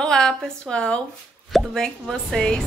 Olá pessoal, tudo bem com vocês?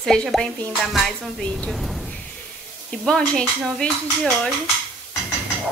Seja bem-vindo a mais um vídeo. E bom gente, no vídeo de hoje,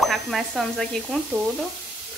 já começamos aqui com tudo.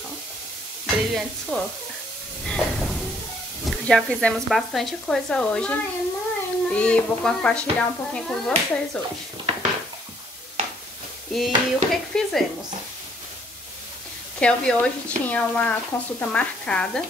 Ó, brilhante suor. Já fizemos bastante coisa hoje. E vou compartilhar um pouquinho com vocês hoje. E o que que fizemos? Kelvin hoje tinha uma consulta marcada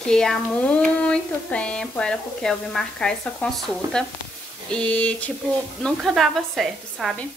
que há muito tempo era pro Kelvin marcar essa consulta e, tipo, nunca dava certo, sabe?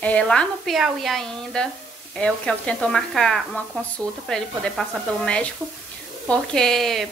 É, lá no Piauí ainda, é, o Kelvin tentou marcar uma consulta para ele poder passar pelo médico, porque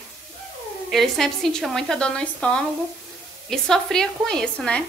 ele sempre sentia muita dor no estômago e sofria com isso, né?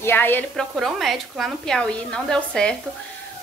E aí ele procurou um médico lá no Piauí, não deu certo,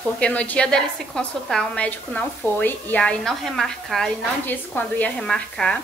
porque no dia dele se consultar, o médico não foi, e aí não remarcaram, e não disse quando ia remarcar.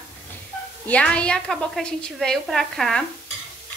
E aí acabou que a gente veio pra cá,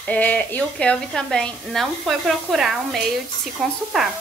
é, e o Kelvin também não foi procurar um meio de se consultar.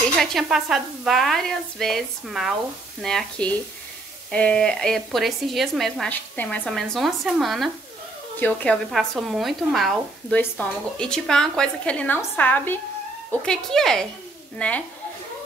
Ele já tinha passado várias vezes mal, né, aqui, é, é, por esses dias mesmo, acho que tem mais ou menos uma semana que o Kelvin passou muito mal do estômago. E, tipo, é uma coisa que ele não sabe o que que é, né?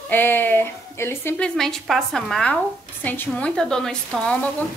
É, ele simplesmente passa mal, sente muita dor no estômago,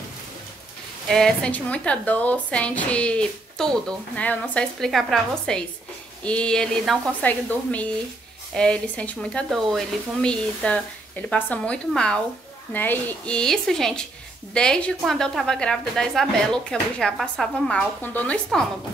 é, sente muita dor, sente tudo, né? Eu não sei explicar pra vocês. E ele não consegue dormir, é, ele sente muita dor, ele vomita, ele passa muito mal, né? E, e, isso, gente, desde quando eu tava grávida da Isabela, que eu já passava mal com dor no estômago.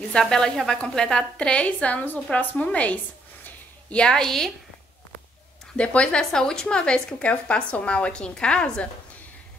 Isabela já vai completar três anos no próximo mês. E aí, depois dessa última vez que o Kel passou mal aqui em casa,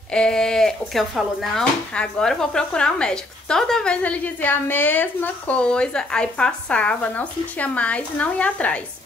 é, o Kel falou, não, agora eu vou procurar um médico. Toda vez ele dizia a mesma coisa, aí passava, não sentia mais e não ia atrás.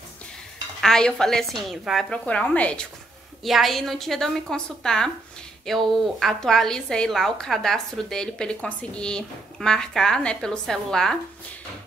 Aí eu falei assim, vai procurar um médico. E aí no dia de eu me consultar, eu atualizei lá o cadastro dele para ele conseguir marcar, né, pelo celular.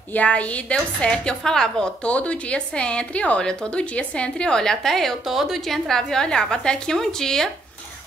E aí deu certo. E eu falava, ó, todo dia você entra e olha, todo dia você entra e olha. Até eu, todo dia entrava e olhava. Até que um dia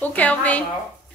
o Kelvin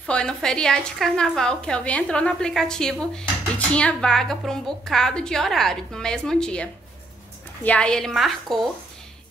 foi no feriado de carnaval, o Kelvin entrou no aplicativo e tinha vaga para um bocado de horário no mesmo dia. E aí ele marcou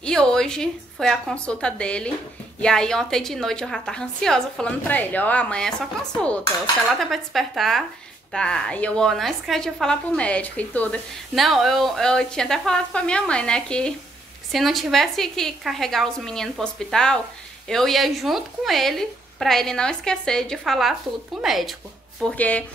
e hoje foi a consulta dele. E aí ontem de noite eu já tava ansiosa falando pra ele, ó, oh, amanhã é sua consulta. O celular tá pra despertar. Tá, e eu, ó, não esquece de falar pro médico e tudo. Não, eu, eu tinha até falado pra minha mãe, né, que se não tivesse que carregar os meninos pro hospital, eu ia junto com ele pra ele não esquecer de falar tudo pro médico. Porque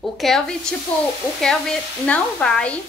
o Kelvin, tipo, o Kelvin não vai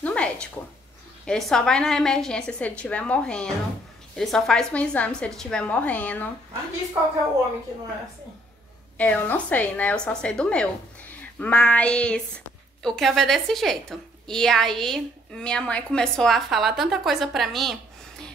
no médico. Ele só vai na emergência se ele estiver morrendo. Ele só faz um exame se ele estiver morrendo. Mas diz qual é o homem que não é assim. É, eu não sei, né? Eu só sei do meu. Mas o que eu ver desse jeito. E aí minha mãe começou a falar tanta coisa pra mim.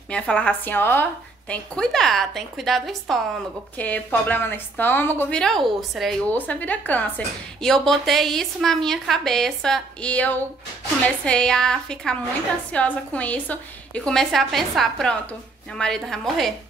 Minha mãe falava assim, ó, tem que cuidar, tem que cuidar do estômago, porque problema no estômago vira úlcera e úlcera vira câncer. E eu botei isso na minha cabeça e eu comecei a ficar muito ansiosa com isso e comecei a pensar, pronto, meu marido vai morrer.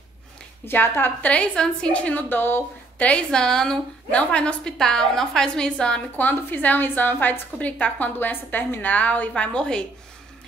Já tá três anos sentindo dor, três anos, não vai no hospital, não faz um exame. Quando fizer um exame, vai descobrir que tá com a doença terminal e vai morrer.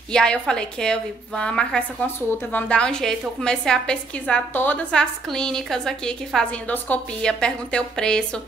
E aí eu falei, Kelvin, vamos marcar essa consulta, vamos dar um jeito. Eu comecei a pesquisar todas as clínicas aqui que fazem endoscopia, perguntei o preço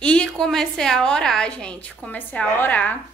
e comecei a orar, gente. Comecei a orar,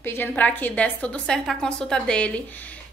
pedindo para que desse tudo certo a consulta dele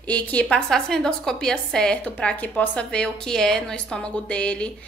e que passasse a endoscopia certo para que possa ver o que é no estômago dele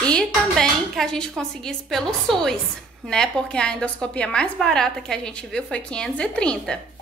e também que a gente conseguisse pelo SUS, né? Porque a endoscopia mais barata que a gente viu foi 530.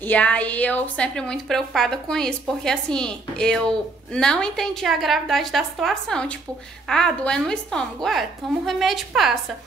E aí eu sempre muito preocupada com isso, porque assim, eu não entendi a gravidade da situação. Tipo, ah, doendo no estômago, ué, toma um remédio passa.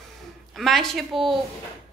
Mas, tipo,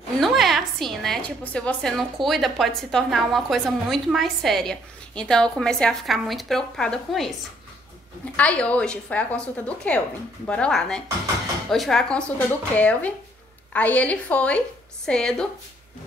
não é assim, né? Tipo, se você não cuida, pode se tornar uma coisa muito mais séria. Então eu comecei a ficar muito preocupada com isso. Aí hoje foi a consulta do Kelvin. Bora lá, né? Hoje foi a consulta do Kelvin. Aí ele foi cedo,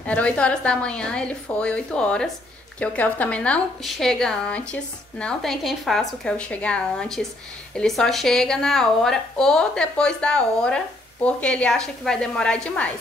era 8 horas da manhã, ele foi 8 horas. Porque o Kelvin também não chega antes. Não tem quem faça o Kelvin chegar antes. Ele só chega na hora ou depois da hora. Porque ele acha que vai demorar demais.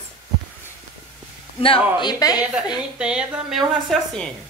Não, Ó, e bem. entenda, entenda meu raciocínio.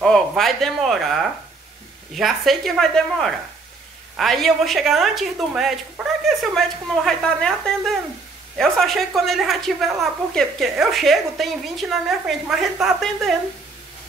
Ó, vai demorar. Já sei que vai demorar. Aí eu vou chegar antes do médico. Pra que se o médico não vai estar nem atendendo? Eu só chego quando ele já estiver lá. Por quê? Porque eu chego, tem 20 na minha frente, mas ele tá atendendo.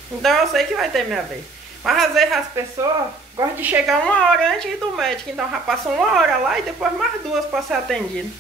Então eu sei que vai ter minha vez. Mas às vezes as pessoas gostam de chegar uma hora antes do médico. Então já passam uma hora lá e depois mais duas para ser atendido.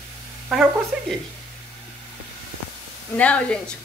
Mas eu consegui. Não, gente.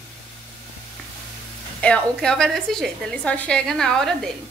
É, o Kelvin é desse jeito, ele só chega na hora dele.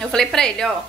Eu falei pra ele, ó,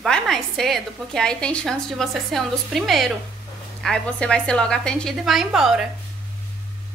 vai mais cedo, porque aí tem chance de você ser um dos primeiros. Aí você vai ser logo atendido e vai embora.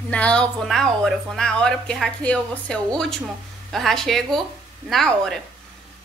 Não, vou na hora, vou na hora, porque já que eu vou ser o último, eu já chego na hora.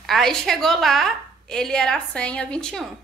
Aí chegou lá, ele era a senha 21.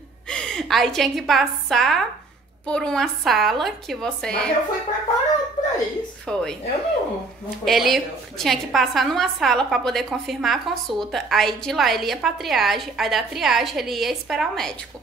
aí tinha que passar por uma sala que você. Mas eu fui preparado pra isso. Foi. Eu não, não fui Ele tinha que passar numa sala para poder confirmar a consulta. Aí de lá ele ia pra triagem. Aí da triagem ele ia esperar o médico.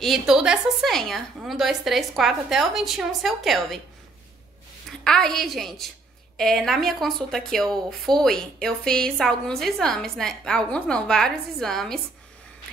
E tudo essa senha. 1, 2, 3, 4 até o 21, seu Kelvin. Aí, gente, é, na minha consulta que eu fui, eu fiz alguns exames, né? Alguns não, vários exames.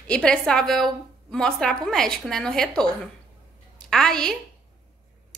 E precisava eu mostrar pro médico, né? No retorno. Aí,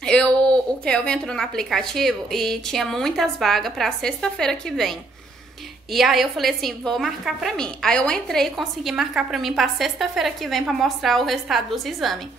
eu, o Kelvin entrou no aplicativo e tinha muitas vagas pra sexta-feira que vem. E aí eu falei assim, vou marcar pra mim. Aí eu entrei e consegui marcar pra mim pra sexta-feira que vem pra mostrar o resultado dos exames.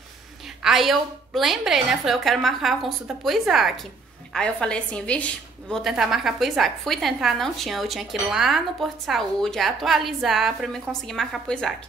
Aí eu lembrei, né? Falei, eu quero marcar uma consulta pro Isaac. Aí eu falei assim, vixe, vou tentar marcar pro Isaac. Fui tentar, não tinha. Eu tinha que ir lá no Porto de Saúde, atualizar pra me conseguir marcar pro Isaac.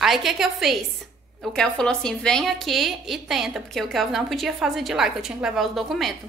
Aí o que que eu fiz? O Kel falou assim, vem aqui e tenta, porque o Kel não podia fazer de lá, que eu tinha que levar os documentos.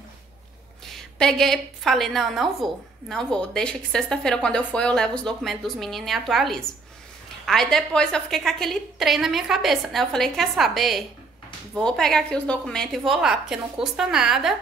Peguei, falei, não, não vou, não vou. Deixa que sexta-feira, quando eu for, eu levo os documentos dos meninos e atualizo. Aí depois eu fiquei com aquele trem na minha cabeça, né? Eu falei, quer saber? Vou pegar aqui os documentos e vou lá, porque não custa nada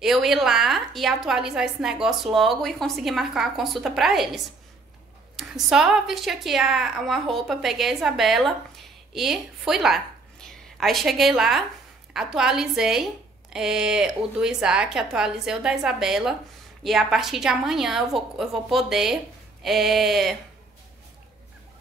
eu ir lá e atualizar esse negócio logo e conseguir marcar uma consulta pra eles. Só vesti aqui a, uma roupa, peguei a Isabela e fui lá. Aí cheguei lá, atualizei é, o do Isaac, atualizei o da Isabela. E a partir de amanhã eu vou, eu vou poder é,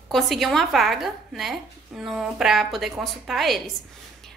conseguir uma vaga, né? No, pra poder consultar eles.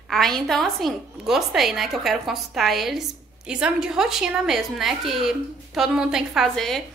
Aí então, assim, gostei, né? Que eu quero consultar eles. Exame de rotina mesmo, né? Que todo mundo tem que fazer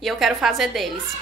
e eu quero fazer deles.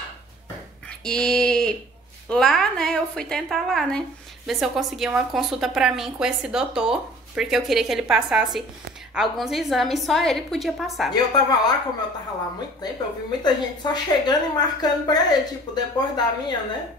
E lá, né, eu fui tentar lá, né? Ver se eu conseguia uma consulta pra mim com esse doutor, porque eu queria que ele passasse alguns exames, só ele podia passar. E eu tava lá, como eu tava lá há muito tempo, eu vi muita gente só chegando e marcando pra ele, tipo, depois da minha, né?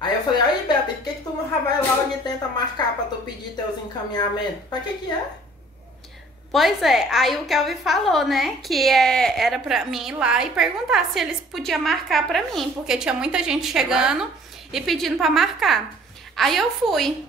Aí eu falei, aí Beatriz, por que, que tu não vai lá onde tenta marcar pra tu pedir teus encaminhamentos? Pra que que é? Pois é, aí o Kelvin falou, né, que é, era pra mim ir lá e perguntar se eles podiam marcar pra mim, porque tinha muita gente chegando e pedindo pra marcar. Aí eu fui.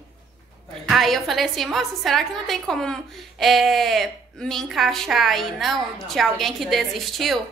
Aí eu falei assim, moça, será que não tem como é, me encaixar aí, não? De alguém que desistiu?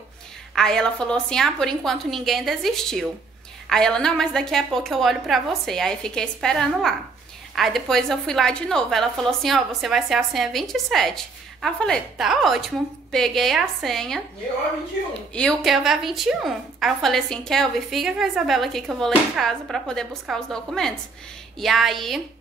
Aí ela falou assim, ah, por enquanto ninguém desistiu. Aí ela, não, mas daqui a pouco eu olho pra você. Aí fiquei esperando lá. Aí depois eu fui lá de novo. Ela falou assim, ó, você vai ser a senha 27. Aí eu falei, tá ótimo. Peguei a senha E eu a 21. e o Kelvin é 21. Aí eu falei assim, Kelvin, fica com a Isabela aqui que eu vou lá em casa pra poder buscar os documentos. E aí,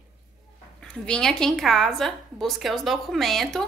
vim aqui em casa, busquei os documentos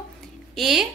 e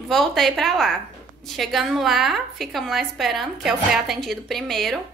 voltei pra lá. Chegando lá, ficamos lá esperando, que eu fui atendido primeiro.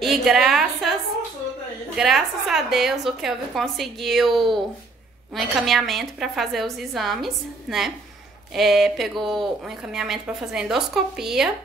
E graças, graças a Deus, o Kelvin conseguiu um encaminhamento para fazer os exames, né? É, pegou um encaminhamento para fazer endoscopia,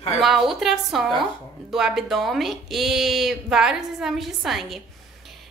uma ultrassom Ultrassom. do abdômen e vários exames de sangue.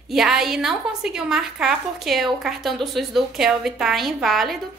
E aí não conseguiu marcar porque o cartão do SUS do Kelvin tá inválido,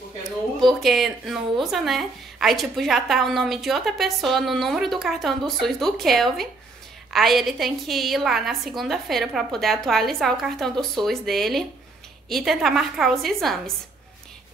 Porque não usa. porque não usa, né? Aí, tipo, já tá o nome de outra pessoa no número do cartão do SUS do Kelvin. Aí ele tem que ir lá na segunda-feira para poder atualizar o cartão do SUS dele e tentar marcar os exames.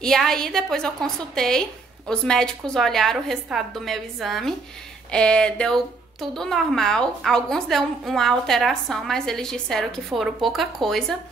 E aí depois eu consultei, os médicos olharam o resultado do meu exame, é, deu tudo normal. Alguns deu um- uma alteração, mas eles disseram que foram pouca coisa,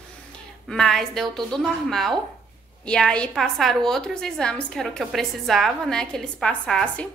mas deu tudo normal. E aí passaram outros exames, que era o que eu precisava, né? Que eles passassem.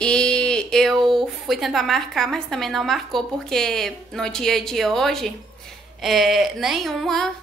E eu fui tentar marcar, mas também não marcou, porque no dia de hoje, é, nenhuma,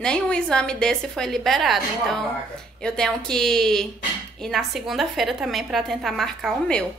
nenhum exame desse foi liberado. Então, eu tenho que ir na segunda-feira também para tentar marcar o meu.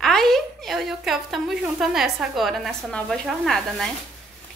Aí, eu e o Kelvin estamos juntas nessa agora, nessa nova jornada, né?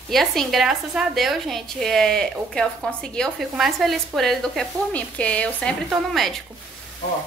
E assim, graças a Deus, gente, é, o Kelvin conseguiu, eu fico mais feliz por ele do que por mim, porque eu sempre tô no médico. Ó,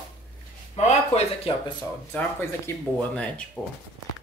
mas uma coisa aqui, ó, pessoal, dizer uma coisa aqui boa, né? Tipo,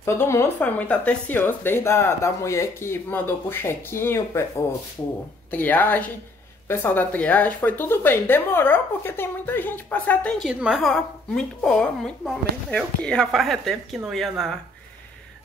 todo mundo foi muito atencioso, desde a da mulher que mandou pro chequinho, ou pro triagem, pessoal da triagem, foi tudo bem. Demorou porque tem muita gente para ser atendido, mas ó, muito boa, muito bom mesmo. Eu que já faz tempo que não ia na,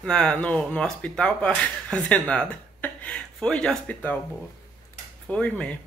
na, no, no hospital para fazer nada. Fui de hospital, boa. Fui mesmo.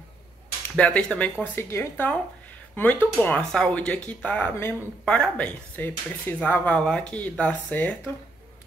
Beatriz também conseguiu, então muito bom. A saúde aqui tá mesmo. Parabéns. Você precisava lá que dá certo.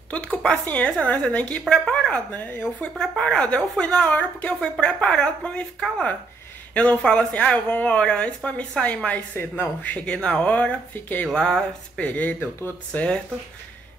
Tudo com paciência, né? Você tem que ir preparado, né? Eu fui preparado. Eu fui na hora porque eu fui preparado para me ficar lá. Eu não falo assim, ah, eu vou uma hora antes para me sair mais cedo. Não, cheguei na hora, fiquei lá, esperei, deu tudo certo.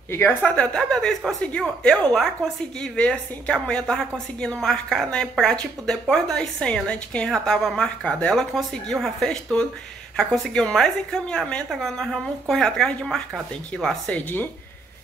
E graças a Deus, até a Beatriz conseguiu. Eu lá consegui ver assim que a mulher tava conseguindo marcar, né? Pra tipo, depois das senhas, né? De quem já tava marcada. Ela conseguiu, já fez tudo. Já conseguiu mais encaminhamento. Agora nós vamos correr atrás de marcar. Tem que ir lá cedinho.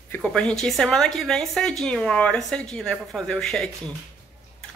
Ficou pra gente ir semana que vem cedinho, uma hora cedinho, né? Pra fazer o check-in.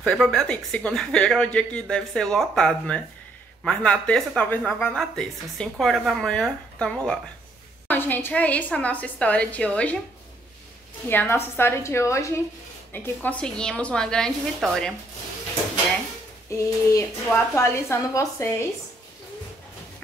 Foi pra Beatriz, segunda-feira é o dia que deve ser lotado, né? Mas na terça, talvez nós vá na terça. 5 horas da manhã, tamo lá. Bom, gente, é isso a nossa história de hoje. E a nossa história de hoje é que conseguimos uma grande vitória, né? E vou atualizando vocês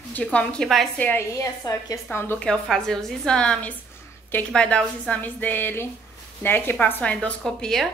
de como que vai ser aí essa questão do que eu fazer os exames, o que que vai dar os exames dele, né? Que passou a endoscopia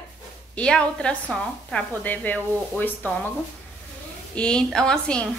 e a ultrassom para poder ver o, o estômago. E então, assim,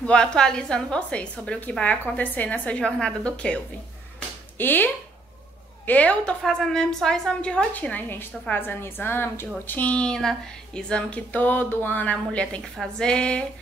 vou atualizando vocês sobre o que vai acontecer nessa jornada do Kelvin. E eu tô fazendo mesmo só exame de rotina, gente. Tô fazendo exame de rotina, exame que todo ano a mulher tem que fazer.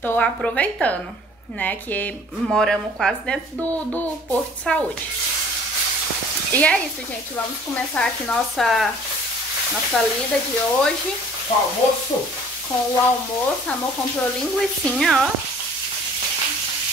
Tô aproveitando, né? Que moramos quase dentro do, do posto de saúde. E é isso, gente. Vamos começar aqui nossa, nossa lida de hoje. O almoço. Com o almoço. A amor comprou linguiçinha, ó.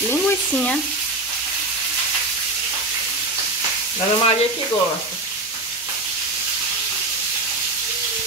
Linguiçinha. Dona Maria que gosta.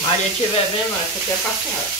Maria estiver vendo, essa aqui é pra senhora.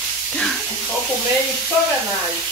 Vou comer em homenagem.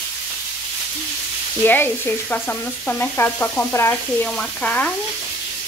E é isso, gente. Passamos no supermercado pra comprar aqui uma carne.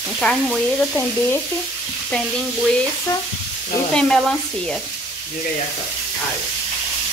Tem carne moída, tem bife, tem linguiça Não. e tem melancia. Vira aí a cara.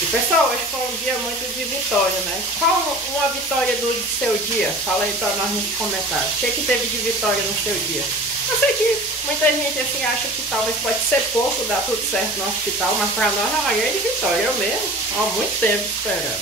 E pessoal, hoje foi um dia muito de vitória, né? Qual uma vitória do seu dia? Fala aí pra nós nos comentários. O que, que teve de vitória no seu dia? Eu sei que muita gente assim acha que talvez pode ser pouco dar tudo certo no hospital, mas para nós é uma grande vitória. Eu mesmo, há muito tempo esperando.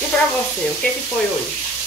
E para você, o que, que foi hoje?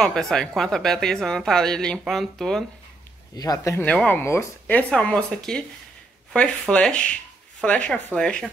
Bom, pessoal, enquanto a Beatriz Ana tá ali limpando tudo, já terminei o almoço. Esse almoço aqui foi flash, flecha flecha.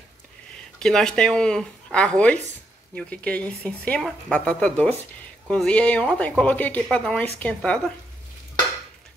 Que nós temos um arroz e o que que é isso em cima? Batata doce. Cozinhei ontem, coloquei aqui para dar uma esquentada.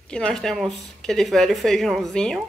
Aqui nós temos aquele velho feijãozinho.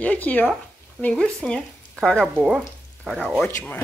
E aqui, ó, linguiçinha. Cara boa, cara ótima.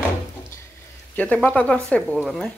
Podia ter botado uma cebola, né?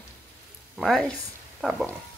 Mas tá bom.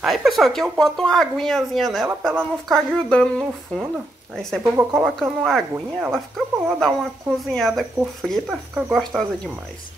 Aí, pessoal, aqui eu boto uma aguinhazinha nela pra ela não ficar grudando no fundo. Aí sempre eu vou colocando uma aguinha, ela fica boa, dá uma cozinhada com frita, fica gostosa demais.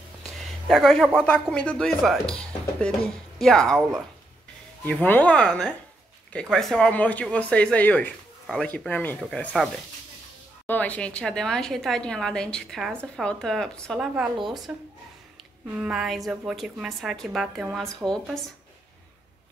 E agora já botar a comida do Isaac, ele ir à aula. E vamos lá, né? O que, que vai ser o almoço de vocês aí hoje? Fala aqui pra mim que eu quero saber. Bom, gente, já deu uma ajeitadinha lá dentro de casa, falta só lavar a louça. Mas eu vou aqui começar aqui bater umas roupas.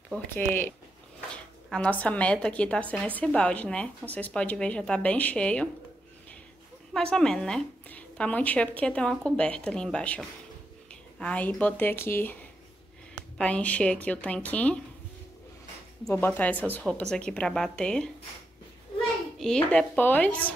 Porque a nossa meta aqui tá sendo esse balde, né? Vocês podem ver, já tá bem cheio. Mais ou menos, né? Tá muito cheio porque tem uma coberta ali embaixo, ó. Aí botei aqui pra encher aqui o tanquinho. Vou botar essas roupas aqui pra bater. E depois...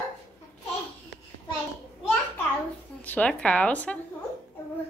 Minha calça. Sua calça. Uhum. Eu vou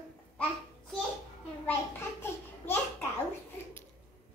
vai bater minha calça.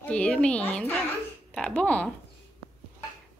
Que linda. Tá bom.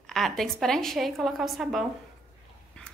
Ah, tem que esperar encher e colocar o sabão.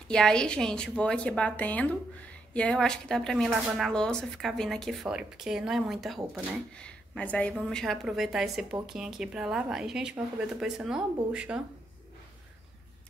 E aí, gente, vou aqui batendo. E aí eu acho que dá pra mim lavando a louça ficar vindo aqui fora. Porque não é muita roupa, né? Mas aí vamos já aproveitar esse pouquinho aqui pra lavar. E, gente, meu cabelo tá parecendo uma bucha, ó.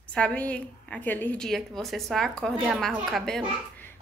Sabe aqueles dias que você só acorda e amarra o cabelo?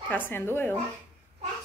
Tá sendo eu. Tá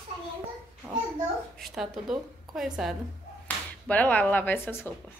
Ó. Está tudo coisado. Bora lá lavar essas roupas.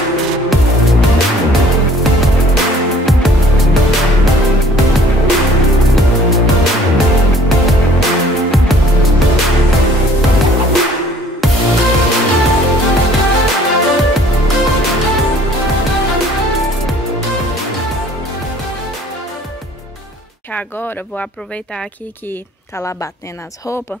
Aproveitar aqui que tá lá batendo as roupas.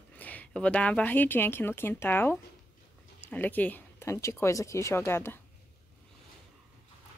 Eu vou dar uma varridinha aqui no quintal. Olha aqui, tanto de coisa aqui jogada.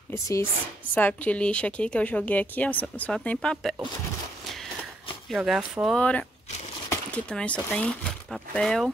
Esses sacos de lixo aqui que eu joguei aqui, ó, só, só tem papel. Jogar fora. Aqui também só tem papel.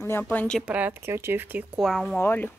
Ali é um pano de prato que eu tive que coar um óleo.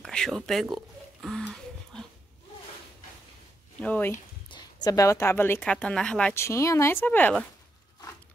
O cachorro pegou. Hum. Oi. Isabela tava ali catando as latinhas, né, Isabela?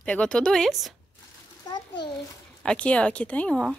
Pegou tudo isso? Aqui, ó. Aqui tem ó.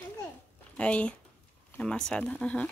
Cadê? Aí. Amassada. Aham.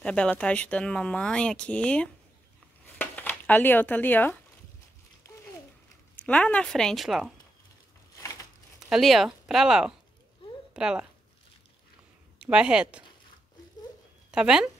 Isabela tá ajudando mamãe aqui. Ali, ó. Tá ali, ó. Lá na frente, lá, ó. Ali, ó. Pra lá, ó. Pra lá. Vai reto. Tá vendo?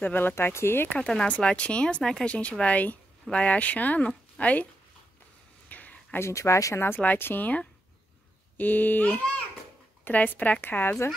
Isabela tá aqui catando as latinhas, né? Que a gente vai, vai achando. Aí. A gente vai achando as latinhas. E traz pra casa.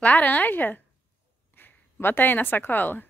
Laranja! Bota aí na sacola.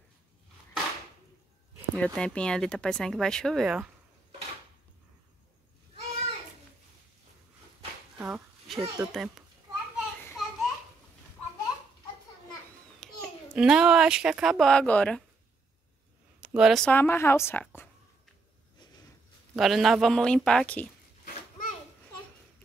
O tempinho ali tá parecendo que vai chover, ó. Ó, jeito do tempo. Cadê? Cadê? Cadê? Eu tô na... Não, eu acho que acabou agora. Agora é só amarrar o saco. Agora nós vamos limpar aqui. Mãe,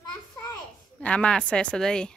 massa essa? Amassa essa daí.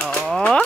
Ó.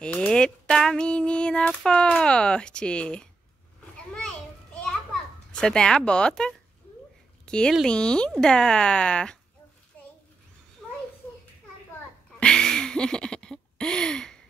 Eita, menina forte. Mãe, e a bota? Você tem a bota? Que linda! Eu sei. Mãe, e a bota? Chinelo. E... Sapato.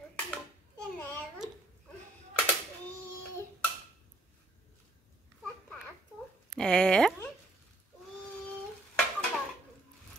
É,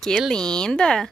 que linda!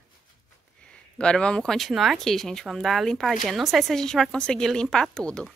Agora vamos continuar aqui, gente. Vamos dar uma limpadinha. Não sei se a gente vai conseguir limpar tudo.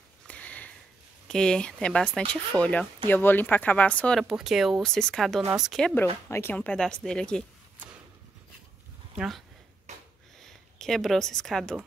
Porque tem bastante folha, ó. E eu vou limpar com a vassoura porque o ciscador nosso quebrou. Aqui um pedaço dele aqui. Ó. Quebrou o ciscador.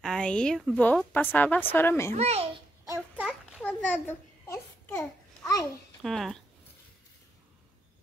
Aí vou passar a vassoura mesmo. Mãe, eu tô usando esse can. Olha.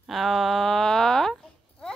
Ah. Ó.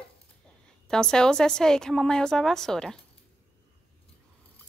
Então você usa esse aí que a mamãe usa a vassoura.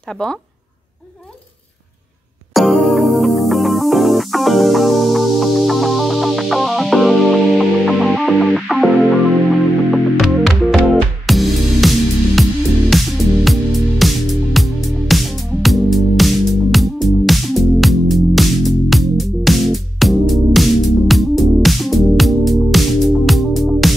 Tá bom? gente,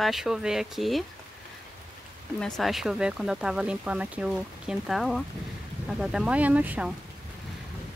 começou a chover aqui. Começou a chover quando eu tava limpando aqui o quintal, ó. Tá até molhando no chão.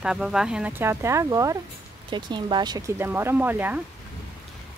Tava varrendo aqui até agora, que aqui embaixo aqui demora a molhar.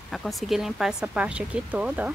Pra conseguir limpar essa parte aqui toda, ó.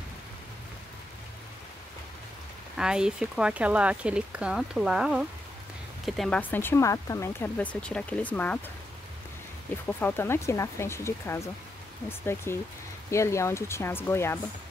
Aí ficou aquela, aquele canto lá, ó. Que tem bastante mato também. Quero ver se eu tiro aqueles matos. E ficou faltando aqui na frente de casa, ó. Esse daqui e ali onde tinha as goiabas.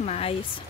Mas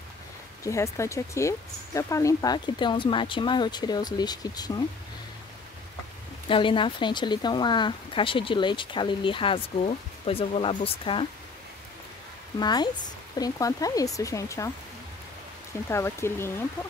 de restante aqui deu pra limpar. Aqui tem uns matinhos, mas eu tirei os lixos que tinha. Ali na frente ali tem uma caixa de leite que a Lili rasgou. Depois eu vou lá buscar. Mas, por enquanto é isso, gente, ó. Quintal aqui limpo.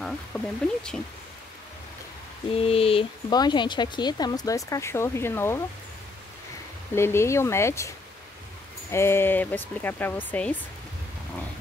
Ó, ficou bem bonitinho. E, bom, gente, aqui temos dois cachorros de novo. Lili e o Matt. É, vou explicar pra vocês.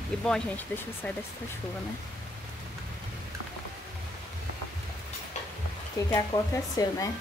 E bom, gente, deixa eu sair dessa chuva, né? O que que aconteceu, né?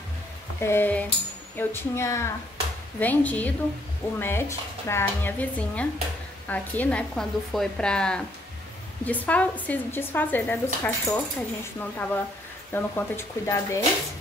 É, eu tinha vendido o Matt pra minha vizinha aqui, né? Quando foi pra desfa se desfazer né, dos cachorros, que a gente não tava dando conta de cuidar deles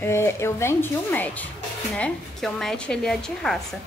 é, eu vendi o match, né? Que o match ele é de raça.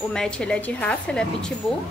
O match ele é de raça, ele é pitbull.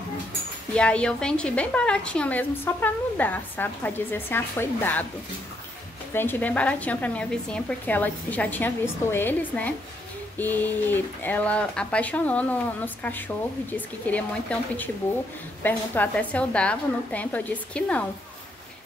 E aí eu vendi bem baratinho mesmo, só pra não dar, sabe? Pra dizer assim, ah, foi dado. Vendi bem baratinho pra minha vizinha, porque ela já tinha visto eles, né? E ela apaixonou no, nos cachorros, disse que queria muito ter um pitbull. Perguntou até se eu dava no tempo, eu disse que não.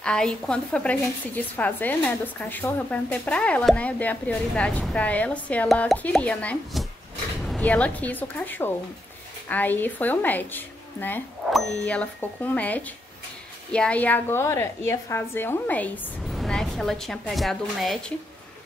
Aí, quando foi pra gente se desfazer, né, dos cachorros, eu perguntei pra ela, né, eu dei a prioridade pra ela se ela queria, né, e ela quis o cachorro. Aí foi o match, né, e ela ficou com o match. E aí agora ia fazer um mês, né, que ela tinha pegado o match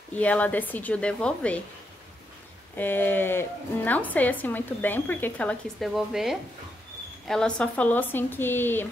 e ela decidiu devolver. É, não sei assim muito bem porque que ela quis devolver. Ela só falou assim que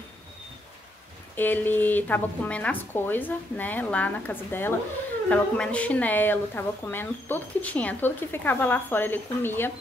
ele tava comendo as coisas, né, lá na casa dela. Tava comendo chinelo, tava comendo tudo que tinha, tudo que ficava lá fora ele comia.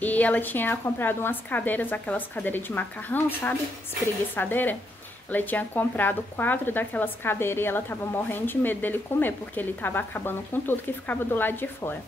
E ela tinha comprado umas cadeiras, aquelas cadeiras de macarrão, sabe? Espreguiçadeira. Ela tinha comprado quatro daquelas cadeiras e ela tava morrendo de medo dele comer, porque ele tava acabando com tudo que ficava do lado de fora.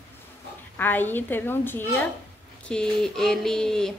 Aí teve um dia que ele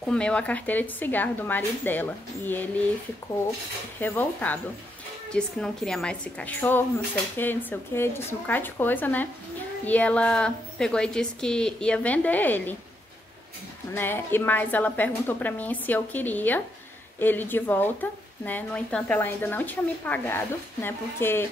comeu a carteira de cigarro do marido dela e ele ficou revoltado. Disse que não queria mais esse cachorro, não sei o que, não sei o que, disse um bocado de coisa, né? E ela pegou e disse que ia vender ele, né? E mais ela perguntou pra mim se eu queria ele de volta, né? No entanto, ela ainda não tinha me pagado, né? Porque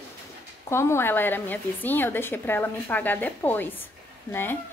como ela era minha vizinha, eu deixei pra ela me pagar depois, né?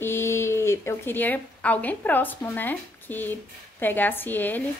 E eu queria alguém próximo, né? Que pegasse ele,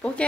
porque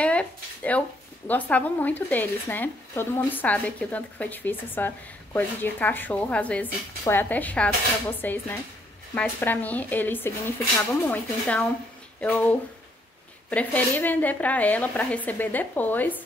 eu gostava muito deles, né? Todo mundo sabe aqui o tanto que foi difícil essa coisa de cachorro, às vezes foi até chato pra vocês, né? Mas pra mim ele significava muito, então eu preferi vender pra ela pra receber depois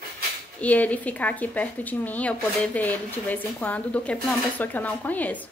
e ele ficar aqui perto de mim, eu poder ver ele de vez em quando, do que pra uma pessoa que eu não conheço.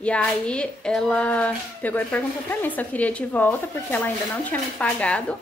E aí ela pegou e perguntou pra mim se eu queria de volta, porque ela ainda não tinha me pagado.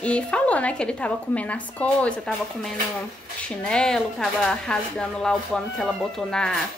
E falou, né, que ele tava comendo as coisas, tava comendo chinelo, tava rasgando lá o pano que ela botou na,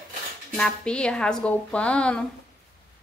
na pia, rasgou o pano.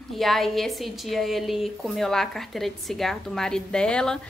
E aí esse dia ele comeu lá a carteira de cigarro do marido dela.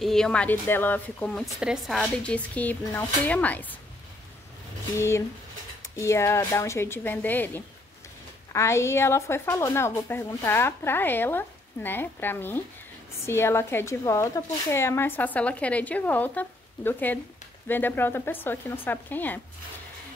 E o marido dela ficou muito estressado e disse que não queria mais. Que ia dar um jeito de vender ele. Aí ela foi e falou, não, vou perguntar pra ela, né, pra mim, se ela quer de volta, porque é mais fácil ela querer de volta do que vender pra outra pessoa que não sabe quem é.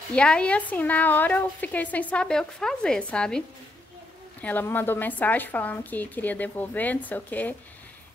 E aí, assim, na hora eu fiquei sem saber o que fazer, sabe? Ela me mandou mensagem falando que queria devolver, não sei o quê.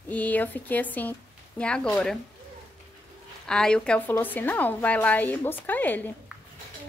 E eu fiquei assim, e agora? Aí o Kel falou assim, não, vai lá e busca ele.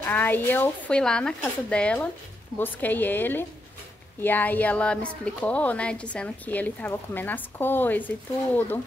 Aí eu fui lá na casa dela, busquei ele. E aí ela me explicou, né, dizendo que ele tava comendo as coisas e tudo.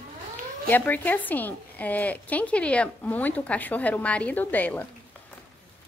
E é porque, assim, é, quem queria muito o cachorro era o marido dela.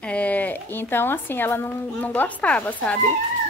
É, então, assim, ela não, não gostava, sabe?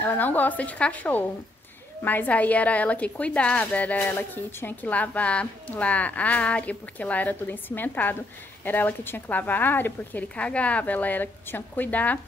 Ela não gosta de cachorro. Mas aí era ela que cuidava, era ela que tinha que lavar lá a área, porque lá era tudo encimentado. Era ela que tinha que lavar a área, porque ele cagava, ela era que tinha que cuidar,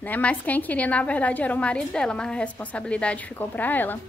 né? Mas quem queria, na verdade, era o marido dela, mas a responsabilidade ficou pra ela.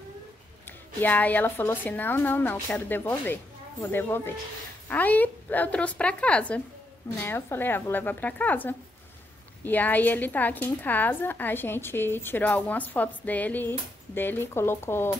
E aí ela falou assim, não, não, não, quero devolver, vou devolver. Aí eu trouxe pra casa, né? Eu falei, ah, vou levar pra casa. E aí ele tá aqui em casa, a gente tirou algumas fotos dele, dele e colocou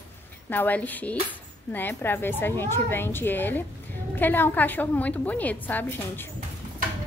na OLX, né, pra ver se a gente vende ele. Porque ele é um cachorro muito bonito, sabe, gente?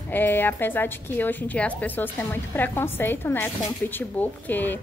É, apesar de que hoje em dia as pessoas têm muito preconceito, né, com o pitbull, porque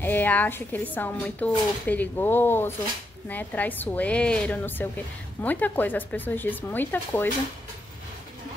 é, acha que eles são muito perigosos, né, traiçoeiro, não sei o que. Muita coisa, as pessoas dizem muita coisa,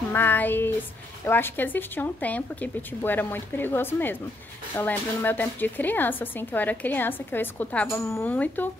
mas eu acho que existia um tempo que pitbull era muito perigoso mesmo. Eu lembro no meu tempo de criança, assim, que eu era criança, que eu escutava muito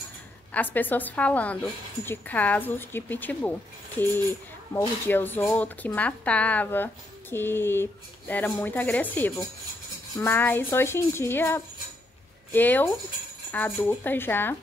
as pessoas falando de casos de pitbull, que mordia os outros, que matava, que era muito agressivo. Mas hoje em dia, eu, adulta já,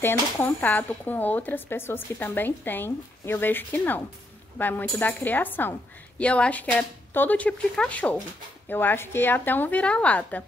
tendo contato com outras pessoas que também têm, eu vejo que não. Vai muito da criação. E eu acho que é todo tipo de cachorro. Eu acho que é até um vira-lata.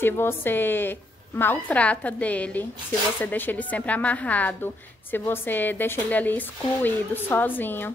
Se você maltrata dele, se você deixa ele sempre amarrado, se você deixa ele ali excluído, sozinho.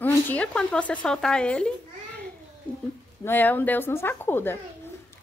Um dia, quando você soltar ele, não é um Deus nos acuda.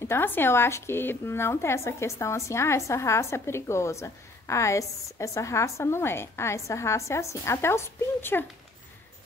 Então, assim, eu acho que não tem essa questão assim, ah, essa raça é perigosa. Ah, essa raça não é. Ah, essa raça é assim. Até os pincha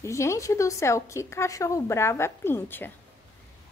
Gente do céu, que cachorro bravo é pincha.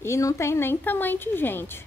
E não tem nem tamanho de gente.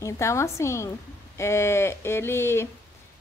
Então, assim, é, ele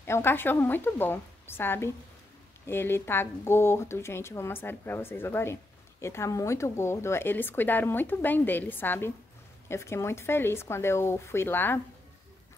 é um cachorro muito bom, sabe? Ele tá gordo, gente. Vou mostrar pra vocês agora. Ele tá muito gordo. Eles cuidaram muito bem dele, sabe? Eu fiquei muito feliz quando eu fui lá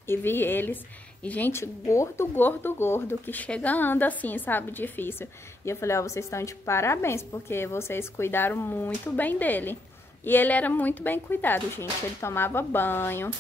e vi eles. E, gente, gordo, gordo, gordo, que chega anda assim, sabe? Difícil. E eu falei, ó, oh, vocês estão de parabéns, porque vocês cuidaram muito bem dele. E ele era muito bem cuidado, gente. Ele tomava banho,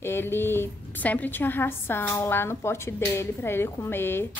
ele sempre tinha ração lá no pote dele para ele comer.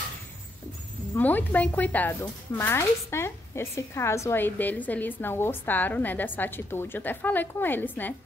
Muito bem cuidado. Mas, né, esse caso aí deles, eles não gostaram, né, dessa atitude. Eu até falei com eles, né?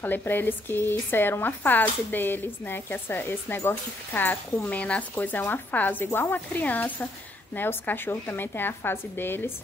Falei pra eles que isso era uma fase deles, né? Que essa, esse negócio de ficar comendo as coisas é uma fase, igual uma criança, né? Os cachorros também têm a fase deles.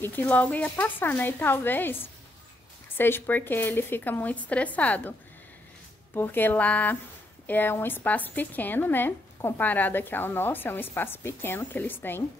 E que logo ia passar, né? E talvez seja porque ele fica muito estressado. Porque lá é um espaço pequeno, né? Comparado aqui ao nosso, é um espaço pequeno que eles têm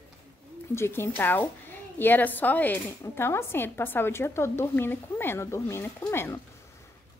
de quintal. E era só ele. Então, assim, ele passava o dia todo dormindo e comendo, dormindo e comendo.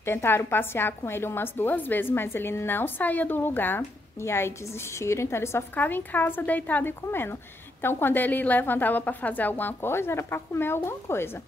Tentaram passear com ele umas duas vezes, mas ele não saía do lugar. E aí desistiram, então ele só ficava em casa deitado e comendo. Então quando ele levantava para fazer alguma coisa, era para comer alguma coisa.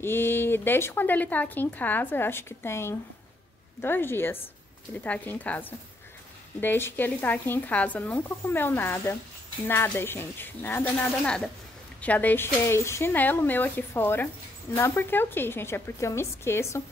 E desde quando ele tá aqui em casa, acho que tem dois dias que ele tá aqui em casa. Desde que ele tá aqui em casa, nunca comeu nada. Nada, gente. Nada, nada, nada. Já deixei chinelo meu aqui fora. Não porque eu quis, gente, é porque eu me esqueço.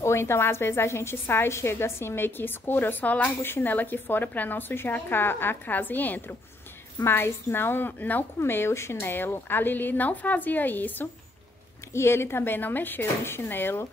Ou então, às vezes, a gente sai, chega assim meio que escuro, eu só largo o chinelo aqui fora pra não sujar a, ca a casa e entro. Mas não, não comeu o chinelo. A Lili não fazia isso. E ele também não mexeu em chinelo.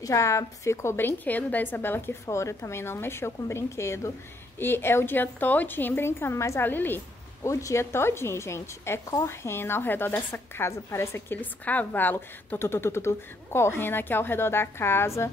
Já ficou brinquedo da Isabela aqui fora, também não mexeu com brinquedo. E é o dia todinho brincando, mas a Lili, o dia todinho, gente, é correndo ao redor dessa casa. Parece aqueles cavalos, tu, tu, tu, correndo aqui ao redor da casa.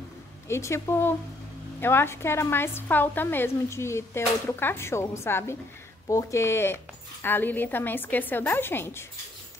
E tipo, eu acho que era mais falta mesmo de ter outro cachorro, sabe? Porque a Lili também esqueceu da gente.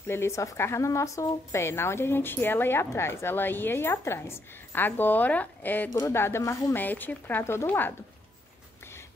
Lili só ficava no nosso pé. Na onde a gente ia, ela ia atrás. Ela ia e atrás. Agora é grudada marrumete pra todo lado.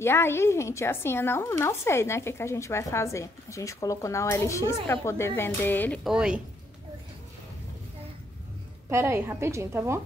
E aí, gente, assim, eu não, não sei, né, o que, que a gente vai fazer. A gente colocou na OLX pra poder vender ele. Oi. Pera aí, rapidinho, tá bom?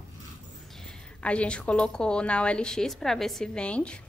A gente colocou na OLX pra ver se vende.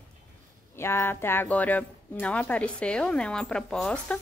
E até agora não apareceu nenhuma né, proposta.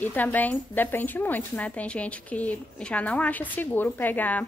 E também depende muito, né? Tem gente que já não acha seguro pegar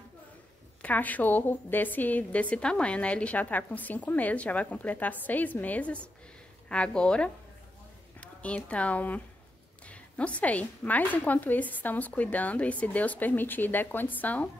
cachorro desse, desse tamanho, né? Ele já tá com cinco meses, já vai completar seis meses agora. Então, Não sei, mas enquanto isso estamos cuidando e se Deus permitir e der condição,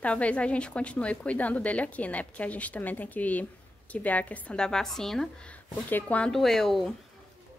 talvez a gente continue cuidando dele aqui, né? Porque a gente também tem que, que ver a questão da vacina, porque quando eu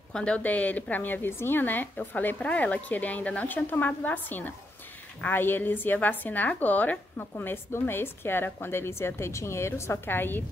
quando eu dei ele pra minha vizinha, né, eu falei pra ela que ele ainda não tinha tomado vacina. Aí eles iam vacinar agora, no começo do mês, que era quando eles iam ter dinheiro, só que aí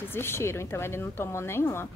desistiram, então ele não tomou nenhuma.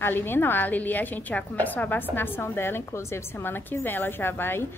A Lili não, a Lili a gente já começou a vacinação dela, inclusive semana que vem ela já vai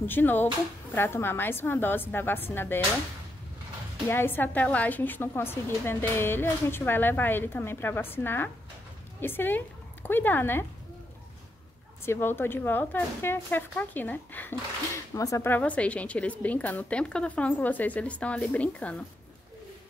de novo para tomar mais uma dose da vacina dela. E aí se até lá a gente não conseguir vender ele, a gente vai levar ele também para vacinar e se cuidar, né? Se voltou de volta é porque quer ficar aqui, né? Vou mostrar pra vocês, gente, eles brincando. O tempo que eu tô falando com vocês, eles estão ali brincando.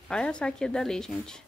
Olha só aqui dali, gente.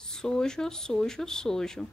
Sujo, sujo, sujo.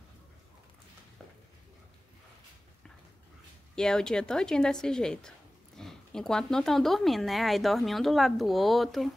E é o dia todinho desse jeito. Enquanto não estão dormindo, né? Aí dorme um do lado do outro.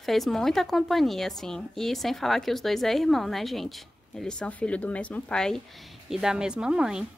Fez muita companhia, assim. E sem falar que os dois é irmão, né, gente? Eles são filhos do mesmo pai e da mesma mãe.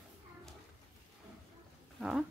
Ó.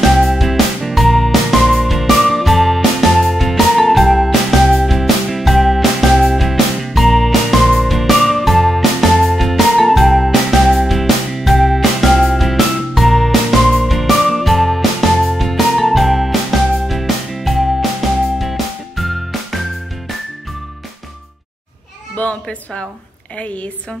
pessoal, é isso.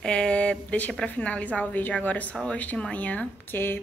É, deixei pra finalizar o vídeo agora só hoje de manhã, porque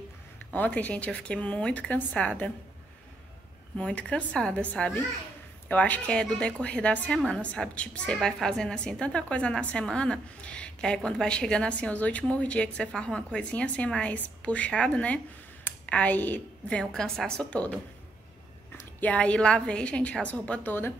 ontem, gente, eu fiquei muito cansada. Muito cansada, sabe? Eu acho que é do decorrer da semana, sabe? Tipo, você vai fazendo assim tanta coisa na semana, que aí quando vai chegando assim os últimos dias que você faz uma coisinha assim mais puxada, né? Aí vem o cansaço todo. E aí lavei, gente, as roupas todas.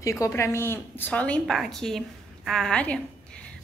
Ficou pra mim só limpar aqui a área,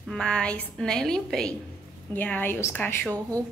mas nem limpei. E aí os cachorros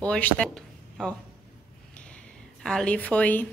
hoje tá ó. Ali foi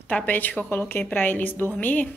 o tapete que eu coloquei pra eles dormir.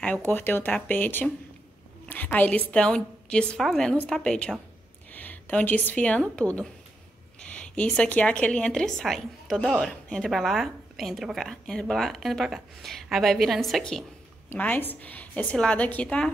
Aí eu cortei o tapete. Aí eles estão desfazendo os tapetes, ó. Estão desfiando tudo. Isso aqui é aquele entra e sai, toda hora. Entra pra lá, entra pra cá, entra pra lá, entra pra cá. Aí vai virando isso aqui. Mas esse lado aqui tá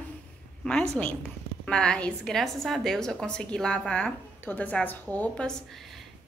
mais limpo. Mas graças a Deus eu consegui lavar todas as roupas.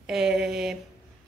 É,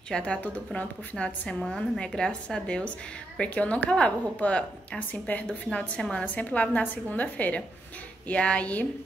Já tá tudo pronto pro final de semana, né? Graças a Deus. Porque eu nunca lavo roupa assim perto do final de semana. Eu sempre lavo na segunda-feira. E aí,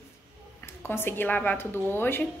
consegui lavar tudo hoje.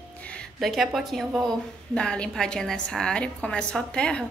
Daqui a pouquinho eu vou dar uma limpadinha nessa área. Como é só terra,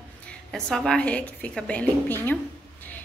é só varrer que fica bem limpinho.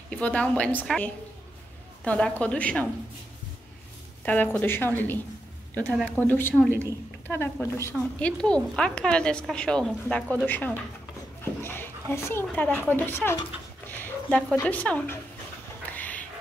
E vou dar um banho nos cabelos. Então, da cor do chão. Tá da cor do chão, Lili? Tu tá da cor do chão, Lili? Tu tá da cor do chão? E tu? A cara desse cachorro da cor do chão. É sim, tá da cor do chão. Da cor do chão.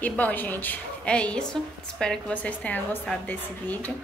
E bom, gente, é isso. Espero que vocês tenham gostado desse vídeo.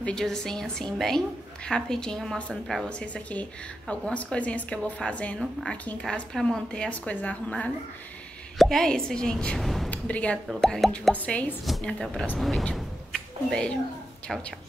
Um videozinho assim, bem rapidinho, mostrando pra vocês aqui algumas coisinhas que eu vou fazendo aqui em casa pra manter as coisas arrumadas. E é isso, gente. Obrigada pelo carinho de vocês e até o próximo vídeo. Um beijo. Tchau, tchau.